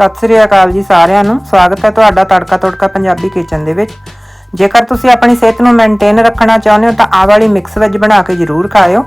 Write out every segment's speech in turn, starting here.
ਸਤਿ ਸ੍ਰੀ ਅਕਾਲ ਜੀ ਸਾਰਿਆਂ ਨੂੰ। ਸਵਾਗਤ ਹੈ ਤੁਹਾਡਾ ਤੜਕਾ ਤੜਕਾ ਪੰਜਾਬੀ ਕਿਚਨ ਦੇ ਵਿੱਚ। ਜੇਕਰ ਤੁਸੀਂ ਆਪਣੀ ਸਿਹਤ ਨੂੰ ਮੇਨਟੇਨ ਰੱਖਣਾ ਚਾਹੁੰਦੇ ਹੋ ਤਾਂ ਆਹ ਵਾਲੀ ਮਿਕਸ ਵੈਜ ਬਣਾ ਕੇ ਜ਼ਰੂਰ ਖਾਇਓ।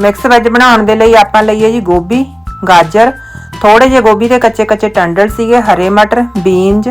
ਮਿਕਸ ਵੈਜ ਬਣਾਉਣ ਦੇ ਲਈ ਆਪਾਂ ਲਈਏ ਜੀ ਗੋਭੀ, ਗਾਜਰ। ਥੋੜੇ ਜਿਹੇ ਗੋਭੀ ਦੇ ਕੱਚੇ ਕੱਚੇ ਟੰਡਲ ਸੀਗੇ, ਹਰੇ ਮਟਰ, ਬੀਨਜ,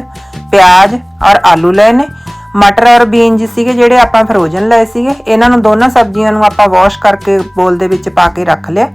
ਪਿਆਜ਼ ਔਰ ਆਲੂ ਲਏ ਨੇ। ਮਟਰ ਔਰ ਬੀਨਜ ਸੀਗੇ ਜਿਹੜੇ ਆਪਾਂ ਫਰੋਜ਼ਨ ਲਏ ਸੀਗੇ। ਇਹਨਾਂ ਨੂੰ ਦੋਨਾਂ ਸਬਜ਼ੀਆਂ ਨੂੰ ਆਪਾਂ ਵਾਸ਼ ਕਰਕੇ ਬੋਲ ਦੇ ਵਿੱਚ ਪਾ ਕੇ ਰੱਖ ਲਿਆ।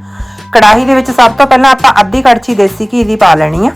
ਕੜਾਹੀ ਦੇ ਵਿੱਚ ਸਭ ਤੋਂ ਪਹਿਲਾਂ ਆਪਾਂ ਅੱਧੀ ਕੜਛੀ ਦੇਸੀ ਘੀ ਦੀ ਪਾ ਲੈਣੀ ਆ।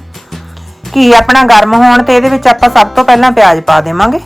ਘੀ ਆਪਣਾ ਗਰਮ ਹੋਣ ਤੇ ਇਹਦੇ ਵਿੱਚ ਆਪਾਂ ਸਭ ਤੋਂ ਪਹਿਲਾਂ ਪਿਆਜ਼ ਪਾ ਦੇਵਾਂਗੇ।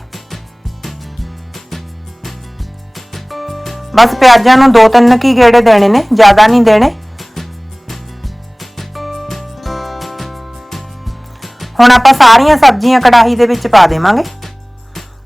ਬਸ ਪਿਆਜ਼ਾਂ ਨੂੰ ਦੋ ਤਿੰਨ ਕੀ ਗੇੜੇ ਦੇਣੇ ਨੇ, ਜ਼ਿਆਦਾ ਨਹੀਂ ਦੇਣੇ। ਹੁਣ ਆਪਾਂ ਸਾਰੀਆਂ ਸਬਜ਼ੀਆਂ ਕੜਾਹੀ ਦੇ ਵਿੱਚ ਪਾ ਦੇਵਾਂਗੇ।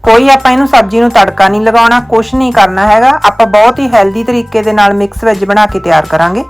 ਕੋਈ ਆਪਾਂ ਇਹਨੂੰ ਸਬਜ਼ੀ ਨੂੰ ਤੜਕਾ ਨਹੀਂ ਲਗਾਉਣਾ ਕੁਝ ਨਹੀਂ ਕਰਨਾ ਹੈਗਾ। ਆਪਾਂ ਬਹੁਤ ਹੀ ਹੈਲਦੀ ਤਰੀਕੇ ਦੇ ਨਾਲ ਮਿਕਸ ਵੈਜ ਬਣਾ ਕੇ ਤਿਆਰ ਕਰਾਂਗੇ।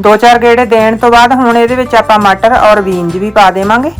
ਦੋ ਚਾਰ ਗੇੜੇ ਦੇਣ ਤੋਂ ਬਾਅਦ ਹੁਣ ਇਹਦੇ ਵਿੱਚ ਆਪਾਂ ਮਟਰ ਔਰ ਬੀਨਜ ਵੀ ਪਾ ਦੇਵਾਂਗੇ।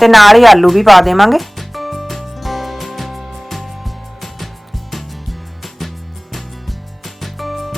ਤੇ ਨਾਲ ਹੀ ਆਲੂ ਵੀ ਪਾ ਦੇਵਾਂਗੇ।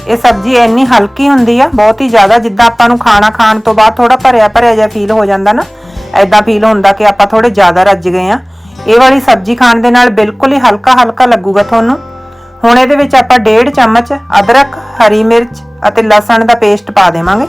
ਇਹ ਸਬਜ਼ੀ ਇੰਨੀ ਹਲਕੀ ਹੁੰਦੀ ਆ, ਬਹੁਤ ਹੀ ਜ਼ਿਆਦਾ ਜਿੱਦਾਂ ਆਪਾਂ ਨੂੰ ਖਾਣਾ ਖਾਣ ਤੋਂ ਬਾਅਦ ਥੋੜਾ ਭਰਿਆ ਭਰਿਆ ਜਿਹਾ ਫੀਲ ਹੋ ਜਾਂਦਾ ਨਾ ਐਦਾਂ ਫੀਲ ਹੁੰਦਾ ਕਿ ਆਪਾਂ ਥੋੜੇ ਜ਼ਿਆਦਾ ਰੱਜ ਗਏ ਆ। ਇਹ ਵਾਲੀ ਸਬਜ਼ੀ ਖਾਣ ਦੇ ਨਾਲ ਬਿਲਕੁਲ ਹੀ ਹਲਕਾ ਹਲਕਾ ਲੱਗੂਗਾ ਤੁਹਾਨੂੰ। ਹੁਣ ਇਹਦੇ ਵਿੱਚ ਆਪਾਂ 1.5 ਚਮਚ ਅਦਰਕ, ਹਰੀ ਮਿਰਚ ਅਤੇ ਲਸਣ ਦਾ ਪੇਸਟ ਪਾ ਦੇਵਾਂਗੇ।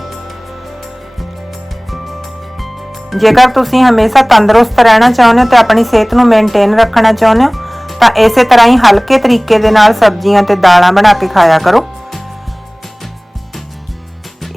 ਜੇਕਰ ਤੁਸੀਂ ਹਮੇਸ਼ਾ ਤੰਦਰੁਸਤ ਰਹਿਣਾ ਚਾਹੁੰਦੇ ਹੋ ਤੇ ਆਪਣੀ ਸਿਹਤ ਨੂੰ ਮੇਨਟੇਨ ਰੱਖਣਾ ਚਾਹੁੰਦੇ ਹੋ, ਤਾਂ ਇਸੇ ਤਰ੍ਹਾਂ ਹੀ ਹਲਕੇ ਤਰੀਕੇ ਦੇ ਨਾਲ ਸਬਜ਼ੀਆਂ ਤੇ ਦਾਲਾਂ ਬਣਾ ਕੇ ਖਾਇਆ ਕਰੋ।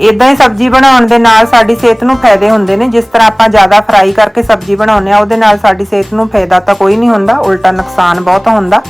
ਇਦਾਂ ਹੀ ਸਬਜ਼ੀ ਬਣਾਉਣ ਦੇ ਨਾਲ ਸਾਡੀ ਸਿਹਤ ਨੂੰ ਫਾਇਦੇ ਹੁੰਦੇ ਨੇ। ਜਿਸ ਤਰ੍ਹਾਂ ਆਪਾਂ ਜ਼ਿਆਦਾ ਫਰਾਈ ਕਰਕੇ ਸਬਜ਼ੀ ਬਣਾਉਂਦੇ ਆ ਉਹਦੇ ਨਾਲ ਸਾਡੀ ਸਿਹਤ ਨੂੰ ਫਾਇਦਾ ਤਾਂ ਕੋਈ ਨਹੀਂ ਹੁੰਦਾ, ਉਲਟਾ ਨੁਕਸਾਨ ਬਹੁਤ ਹੁੰਦਾ।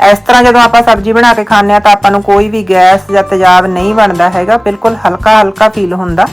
ਇਸ ਤਰ੍ਹਾਂ ਜਦੋਂ ਆਪਾਂ ਸਬਜ਼ੀ ਬਣਾ ਕੇ ਖਾਂਦੇ ਆ ਤਾਂ ਆਪਾਂ ਨੂੰ ਕੋਈ ਵੀ ਗੈਸ ਜਾਂ ਤੇਜ਼ਾਬ ਨਹੀਂ ਬਣਦਾ ਹੈਗਾ, ਬਿਲਕੁਲ ਹਲਕਾ ਹਲਕਾ ਫੀਲ ਹੁੰਦਾ।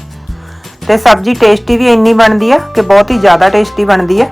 ਤੇ ਸਬਜ਼ੀ ਟੇਸਟੀ ਵੀ ਇੰਨੀ ਬਣਦੀ ਆ ਕਿ ਬਹੁਤ ਹੀ ਜ਼ਿਆਦਾ ਟੇਸਟੀ ਬਣਦੀ ਆ।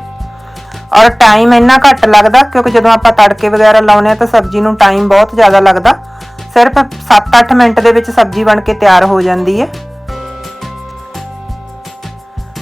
ਔਰ ਟਾਈਮ ਇੰਨਾ ਘੱਟ ਲੱਗਦਾ ਕਿਉਂਕਿ ਜਦੋਂ ਆਪਾਂ ਤੜਕੇ ਵਗੈਰਾ ਲਾਉਨੇ ਆ ਤਾਂ ਸਬਜ਼ੀ ਨੂੰ ਟਾਈਮ ਬਹੁਤ ਜ਼ਿਆਦਾ ਲੱਗਦਾ। ਸਿਰਫ 7-8 ਮਿੰਟ ਦੇ ਵਿੱਚ ਸਬਜ਼ੀ ਬਣ ਕੇ ਤਿਆਰ ਹੋ ਜਾਂਦੀ ਹੈ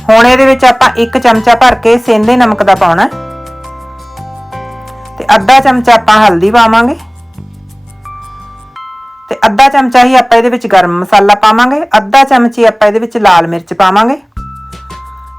ਹੁਣ ਇਹਦੇ ਵਿੱਚ ਆਪਾਂ ਇੱਕ ਚਮਚਾ ਭਰ ਕੇ ਸੇਂਦੇ ਨਮਕ ਦਾ ਪਾਉਣਾ। ਹੈ ਤੇ ਅੱਧਾ ਚਮਚਾ ਆਪਾਂ ਹਲਦੀ ਪਾਵਾਂਗੇ। ਤੇ ਅੱਧਾ ਚਮਚਾ ਹੀ ਆਪਾਂ ਇਹਦੇ ਵਿੱਚ ਗਰਮ ਮਸਾਲਾ ਪਾਵਾਂਗੇ। ਅੱਧਾ ਚਮਚੀ ਆਪਾਂ ਇਹਦੇ ਵਿੱਚ ਲਾਲ ਮਿਰਚ ਪਾਵਾਂਗੇ।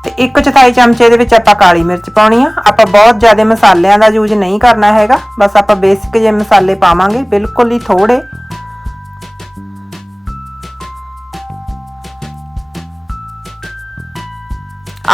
ਤੇ ਇੱਕ ਚੌਥਾਈ ਚਮਚੇ ਇਹਦੇ ਵਿੱਚ ਆਪਾਂ ਕਾਲੀ ਮਿਰਚ ਪਾਉਣੀ ਆ। ਆਪਾਂ ਬਹੁਤ ਜ਼ਿਆਦਾ ਮਸਾਲਿਆਂ ਦਾ ਯੂਜ਼ ਨਹੀਂ ਕਰਨਾ ਹੈਗਾ। ਬਸ ਆਪਾਂ ਬੇਸਿਕ ਜਿਹੇ ਮਸਾਲੇ ਪਾਵਾਂਗੇ, ਬਿਲਕੁਲ ਹੀ ਥੋੜੇ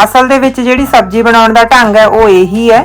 ਅਸਲ ਦੇ ਵਿੱਚ ਜਿਹੜੀ ਸਬਜ਼ੀ ਬਣਾਉਣ ਦਾ ਢੰਗ ਹੈ, ਉਹ ਇਹੀ ਹੈ।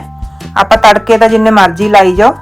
ਆਪਾਂ ਤੜਕੇ ਤਾਂ ਜਿੰਨੇ ਮਰਜ਼ੀ ਲਾਈ ਜਾਓ।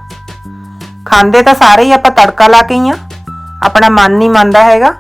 ਖਾਂਦੇ ਤਾਂ ਸਾਰੇ ਹੀ ਆਪਾਂ ਤੜਕਾ ਲਾ ਕੇ ਹੀ ਆ। ਆਪਣਾ ਮਨ ਨਹੀਂ ਮੰਨਦਾ ਹੈਗਾ।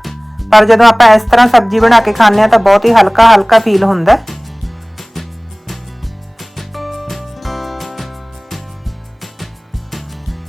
ਪਰ ਜਦੋਂ ਆਪਾਂ ਇਸ ਤਰ੍ਹਾਂ ਸਬਜ਼ੀ ਬਣਾ ਕੇ ਖਾਂਦੇ ਆ ਤਾਂ ਬਹੁਤ ਹੀ ਹਲਕਾ ਹਲਕਾ ਫੀਲ ਹੁੰਦਾ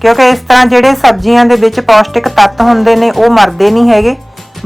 ਕਿਉਂਕਿ ਇਸ ਤਰ੍ਹਾਂ ਜਿਹੜੇ ਸਬਜ਼ੀਆਂ ਦੇ ਵਿੱਚ ਪੌਸ਼ਟਿਕ ਤੱਤ ਹੁੰਦੇ ਨੇ, ਉਹ ਮਰਦੇ ਨਹੀਂ ਹੈਗੇ,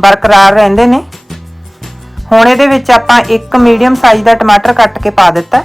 ਬਰਕਰਾਰ ਰਹਿੰਦੇ ਨੇ। ਹੁਣ ਇਹਦੇ ਵਿੱਚ ਆਪਾਂ ਇੱਕ ਮੀਡੀਅਮ ਸਾਈਜ਼ ਦਾ ਟਮਾਟਰ ਕੱਟ ਕੇ ਪਾ ਦਿੱਤਾ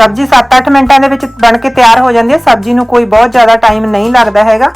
ਸਬਜ਼ੀ 7-8 ਮਿੰਟਾਂ ਦੇ ਵਿੱਚ ਬਣ ਕੇ ਤਿਆਰ ਹੋ ਜਾਂਦੀ ਹੈ। ਸਬਜ਼ੀ ਨੂੰ ਕੋਈ ਬਹੁਤ ਜ਼ਿਆਦਾ ਟਾਈਮ ਨਹੀਂ ਲੱਗਦਾ ਹੈਗਾ।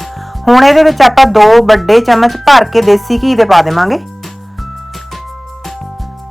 ਹੁਣ ਇਹਦੇ ਵਿੱਚ ਆਪਾਂ ਦੋ ਵੱਡੇ ਚਮਚ ਭਰ ਕੇ ਦੇਸੀ ਘੀ ਦੇ ਪਾ ਦੇਵਾਂਗੇ।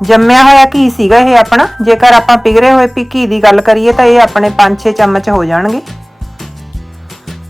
ਜੰਮਿਆ ਹੋਇਆ ਘੀ ਸੀਗਾ ਇਹ ਆਪਣਾ। ਜੇਕਰ ਆਪਾਂ ਪਿਗਰੇ ਹੋਏ ਪੀ ਘੀ ਦੀ ਗੱਲ ਕਰੀਏ ਤਾਂ ਇਹ ਆਪਣੇ 5-6 ਚਮਚ ਹੋ ਜਾਣਗੇ।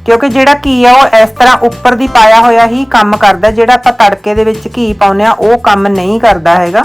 ਕਿਉਂਕਿ ਜਿਹੜਾ ਘੀ ਆ, ਉਹ ਇਸ ਤਰ੍ਹਾਂ ਉੱਪਰ ਦੀ ਪਾਇਆ ਹੋਇਆ ਹੀ ਕੰਮ ਕਰਦਾ। ਜਿਹੜਾ ਆਪਾਂ ਤੜਕੇ ਦੇ ਵਿੱਚ ਘੀ ਪਾਉਂਦੇ ਆ ਉਹ ਕੰਮ ਨਹੀਂ ਕਰਦਾ ਹੈਗਾ।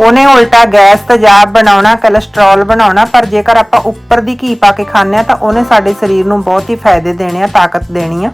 ਉਹਨੇ ਉਲਟਾ ਗੈਸ ਤੇਜ਼ਾਬ ਬਣਾਉਣਾ ਕੋਲੇਸਟ੍ਰੋਲ ਬਣਾਉਣਾ, ਪਰ ਜੇਕਰ ਆਪਾਂ ਉੱਪਰ ਦੀ ਘੀ ਪਾ ਕੇ ਖਾਂਦੇ ਆ ਤਾਂ ਉਹਨੇ ਸਾਡੇ ਸਰੀਰ ਨੂੰ ਬਹੁਤ ਹੀ ਫਾਇਦੇ ਦੇਣੇ ਆ, ਤਾਕਤ ਦੇਣੀ ਆ।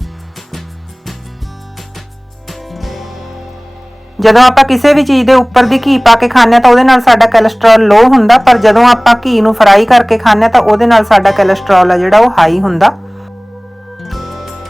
ਜਦੋਂ ਆਪਾਂ ਕਿਸੇ ਵੀ ਚੀਜ਼ ਦੇ ਉੱਪਰ ਦੀ ਘੀ ਪਾ ਕੇ ਖਾਂਦੇ ਆ ਤਾਂ ਉਹਦੇ ਨਾਲ ਸਾਡਾ ਕੋਲੇਸਟ੍ਰੋਲ ਲੋ ਹੁੰਦਾ, ਪਰ ਜਦੋਂ ਆਪਾਂ ਘੀ ਨੂੰ ਫਰਾਈ ਕਰਕੇ ਖਾਂਦੇ ਆ ਤਾਂ ਉਹਦੇ ਨਾਲ ਸਾਡਾ ਕੋਲੇਸਟ੍ਰੋਲ ਆ ਜਿਹੜਾ ਉਹ ਹਾਈ ਹੁੰਦਾ।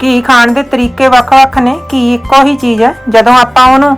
ਘੀ ਖਾਣ ਦੇ ਤਰੀਕੇ ਵੱਖ-ਵੱਖ ਨੇ, ਘੀ ਇੱਕੋ ਹੀ ਚੀਜ਼ ਹੈ, ਜਦੋਂ ਆਪਾਂ ਉਹਨੂੰ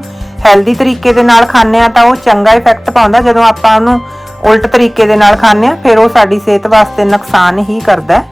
ਹੈਲਦੀ ਤਰੀਕੇ ਦੇ ਨਾਲ ਖਾਂਦੇ ਆ ਤਾਂ ਉਹ ਚੰਗਾ ਇਫੈਕਟ ਪਾਉਂਦਾ। ਜਦੋਂ ਆਪਾਂ ਉਹਨੂੰ ਉਲਟ ਤਰੀਕੇ ਦੇ ਨਾਲ ਖਾਂਦੇ ਆ ਫਿਰ ਉਹ ਸਾਡੀ ਸਿਹਤ ਵਾਸਤੇ ਨੁਕਸਾਨ ਹੀ ਕਰਦਾ ਹੈ।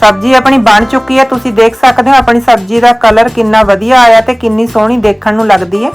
ਸਬਜ਼ੀ ਆਪਣੀ ਬਣ ਚੁੱਕੀ ਹੈ, ਤੁਸੀਂ ਦੇਖ ਸਕਦੇ ਹੋ ਆਪਣੀ ਸਬਜ਼ੀ ਦਾ ਕਲਰ ਕਿੰਨਾ ਵਧੀਆ ਆਇਆ ਤੇ ਕਿੰਨੀ ਸੋਹਣੀ ਦੇਖਣ ਨੂੰ ਲੱਗਦੀ ਹੈ।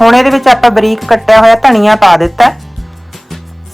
ਹੁਣ ਇਹਦੇ ਵਿੱਚ ਆਪਾਂ ਬਰੀਕ ਕੱਟਿਆ ਹੋਇਆ ਧਨੀਆ ਪਾ ਦਿੱਤਾ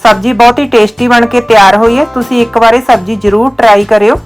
ਸਬਜ਼ੀ ਬਹੁਤ ਹੀ ਟੇਸਟੀ ਬਣ ਕੇ ਤਿਆਰ ਹੋਈ ਹੈ। ਤੁਸੀਂ ਇੱਕ ਵਾਰੀ ਸਬਜ਼ੀ ਜ਼ਰੂਰ ਟਰਾਈ ਕਰਿਓ।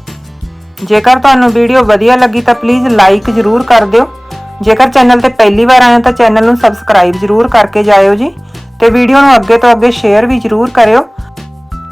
ਜੇਕਰ ਤੁਹਾਨੂੰ ਵੀਡੀਓ ਵਧੀਆ ਲੱਗੀ ਤਾਂ ਪਲੀਜ਼ ਲਾਈਕ ਜ਼ਰੂਰ ਕਰ ਦਿਓ। ਜੇਕਰ ਚੈਨਲ ਤੇ ਪਹਿਲੀ ਵਾਰ ਆਏ ਤਾਂ ਚੈਨਲ ਨੂੰ ਸਬਸਕ੍ਰਾਈਬ ਜ਼ਰੂਰ ਕਰਕੇ ਜਾਇਓ ਜੀ ਤੇ ਵੀਡੀਓ ਨੂੰ ਅੱਗੇ ਤੋਂ ਅੱਗੇ ਸ਼ੇਅਰ ਵੀ ਜ਼ਰੂਰ ਕਰਿਓ।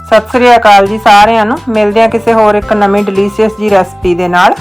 ਸਤਿ ਸ੍ਰੀ ਅਕਾਲ ਜੀ ਸਾਰਿਆਂ ਨੂੰ। ਮਿਲਦੇ ਹਾਂ ਕਿਸੇ ਹੋਰ ਇੱਕ ਨਵੀਂ ਡਿਲੀਸ਼ੀਅਸ ਜੀ ਰੈਸਪੀ ਦੇ ਨਾਲ।